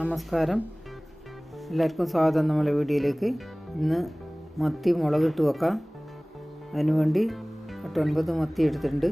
നമസ്കാരം. എല്ലാവർക്കും സ്വാഗതം നമ്മളെ വീഡിയോയിലേക്ക്. ഇന്ന് മത്തി മുളകിട്ട് വെക്കാം. അതിനുവേണ്ടി എട്ടൊൻപത് മത്തി എടുത്തിട്ടുണ്ട്.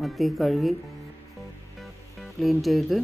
മത്തി കഴുകി ക്ലീൻ ചെയ്ത്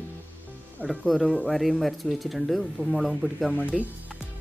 ഇടയ്ക്ക് ഓരോ വരയും വരച്ച് വെച്ചിട്ടുണ്ട്. ഉപ്പും മുളകും പിടിക്കാൻ വേണ്ടി.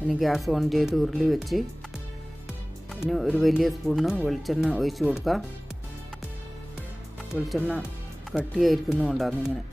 ഇനി ഗ്യാസ് ഓൺ ചെയ്ത് ഉരുളി വെച്ച് ഇനി ഒരു വലിയ സ്പൂണിന് വെളിച്ചെണ്ണ ഒഴിച്ച് കൊടുക്കാം. വെളിച്ചെണ്ണ കട്ടിയായിരിക്കുന്നതുകൊണ്ടാണ് ഇങ്ങനെ.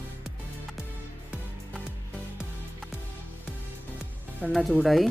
എണ്ണ ചൂടായി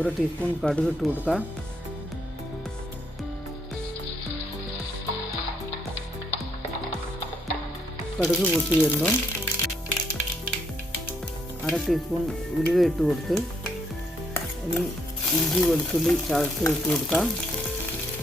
ഒരു ടീസ്പൂൺ കടുക് ഇട്ട് കൊടുക്കുക കടുക് പൊട്ടി വരുമ്പോൾ അര ടീസ്പൂൺ ഉലുവ ഇട്ട് കൊടുത്ത് ഇനി ഇഞ്ചി വെളുത്തുള്ളി ചതച്ച് ഇട്ട് കൊടുക്കാം.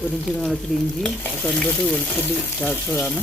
ഒരു ഇഞ്ച് നീളത്തിൽ ഇഞ്ചി ഒൻപത് വെളുത്തുള്ളി ചതച്ചതാണ്.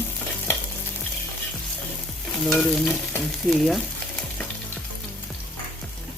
അതുപോലെ ഒന്ന് മിക്സ് ചെയ്യുക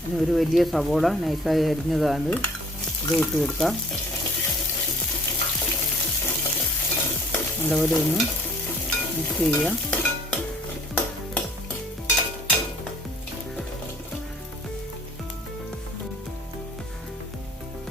ഇനി ഒരു വലിയ സവോള നൈസായി അരിഞ്ഞതാണ് ഇത് ഇട്ട് കൊടുക്കാം. നല്ലപോലെ ഒന്ന് മിക്സ് ചെയ്യാം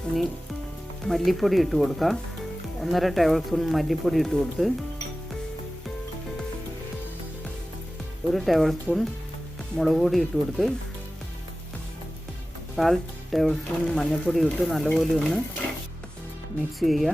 ഇനി മല്ലിപ്പൊടി ഇട്ട് കൊടുക്കാം. ഒന്നര ടേബിൾ സ്പൂൺ മല്ലിപ്പൊടി ഇട്ട് കൊടുത്ത് ഒരു ടേബിൾ സ്പൂൺ മുളക് പൊടി ഇട്ട് കൊടുത്ത് കാൽ ടേബിൾ സ്പൂൺ മഞ്ഞൾപ്പൊടി ഇട്ട് നല്ലപോലെ ഒന്ന് മിക്സ് ചെയ്യുക.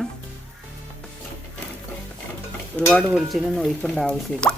ഒരുപാട് വെളിച്ചെണ്ണ ഒഴിക്കേണ്ട ആവശ്യമില്ല.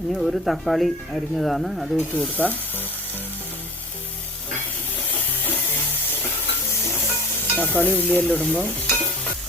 ഇനി ഒരു തക്കാളി അരിഞ്ഞതാണ്. അത് ഇട്ട് കൊടുക്കുക. തക്കാളി ഉള്ളിയെല്ലാം ഇടുമ്പോൾ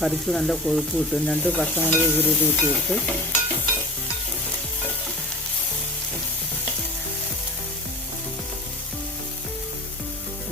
കറിക്ക് നല്ല കൊഴുപ്പ് കിട്ടും. രണ്ട് പച്ചമുളക് ഇവരിട്ട് ഇട്ട് കൊടുത്ത്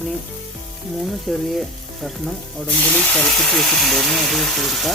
ഇനി മൂന്ന് ചെറിയ കഷ്ണം ഉടമ്പുളി തിളപ്പിച്ച് വെച്ചിട്ടുണ്ടായിരുന്നു. അത് വെച്ച് കൊടുക്കുക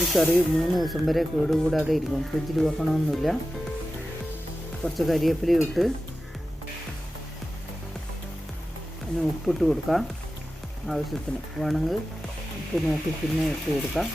ഈ കറി മൂന്ന് ദിവസം വരെ കേടുകൂടാതെ ഇരിക്കും. ഫ്രിഡ്ജിൽ വെക്കണമെന്നില്ല കുറച്ച് കരിവേപ്പില ഇട്ട് ഇനി ഉപ്പിട്ട് കൊടുക്കാം. ആവശ്യത്തിന് വേണമെങ്കിൽ ഉപ്പ് നോക്കി പിന്നെ ഇട്ട് കൊടുക്കാം.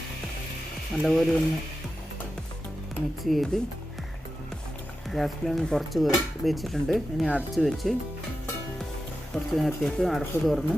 നല്ലപോലെ ഒന്ന് മിക്സ് ചെയ്ത് ഗ്യാസ് ഫ്ലെയിം കുറച്ച് വെച്ചിട്ടുണ്ട്. ഇനി അടച്ച് വെച്ച് കുറച്ച് നേരത്തേക്ക് അടപ്പ് തുറന്ന്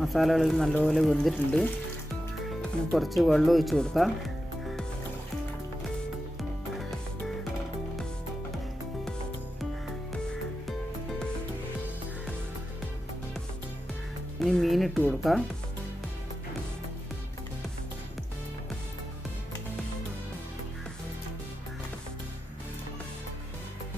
മസാലകൾ നല്ലപോലെ വെന്തിട്ടുണ്ട്. ഇനി കുറച്ച് വെള്ളം ഒഴിച്ച് കൊടുക്കാം. ഇനി മീനിട്ട് കൊടുക്കാം.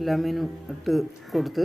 എല്ലാ മീനും ഇട്ട് കൊടുത്ത്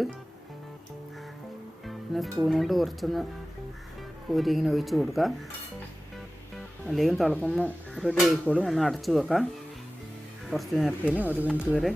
പിന്നെ സ്പൂൺ കൊണ്ട് കുറച്ചൊന്ന് കോരി ഇങ്ങനെ ഒഴിച്ച് കൊടുക്കാം. അല്ലെങ്കിൽ തിളക്കുമ്പോൾ റെഡി ആയിക്കോളും. ഒന്ന് അടച്ചു വെക്കാം. കുറച്ച് നേരത്തേന് ഒരു മിനിറ്റ് വരെ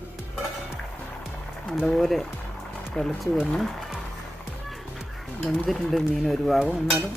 നല്ലപോലെ തിളച്ച് വന്ന് വെന്തിട്ടുണ്ട് മീൻ ഒരു ഭാഗം. എന്നാലും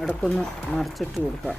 അടക്കൊന്ന് മറിച്ചിട്ട് കൊടുക്കാം.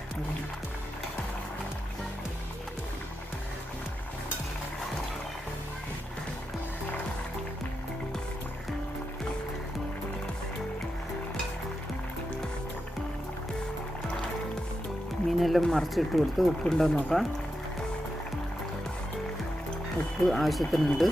മീനെല്ലാം മറിച്ചിട്ട് കൊടുത്ത് ഉപ്പുണ്ടോ നോക്കാം. ഉപ്പ് ആവശ്യത്തിനുണ്ട്.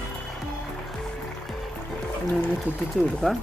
ഇനി ഒന്ന് ചുറ്റിച്ച് കൊടുക്കാം.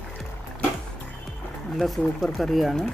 നല്ല സൂപ്പർ കറിയാണ്.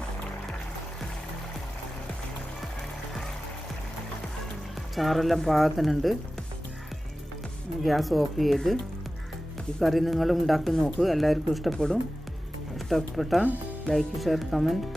ചാറെല്ലാം പാകത്തിനുണ്ട്. ഗ്യാസ് ഓഫ് ചെയ്ത്. ഈ കറി നിങ്ങൾ ഉണ്ടാക്കി നോക്കൂ. എല്ലാവർക്കും ഇഷ്ടപ്പെടും. ഇഷ്ടപ്പെട്ട ലൈക്ക് ഷെയർ കമന്റ്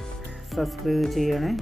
സബ്സ്ക്രൈബ് ചെയ്യണേ.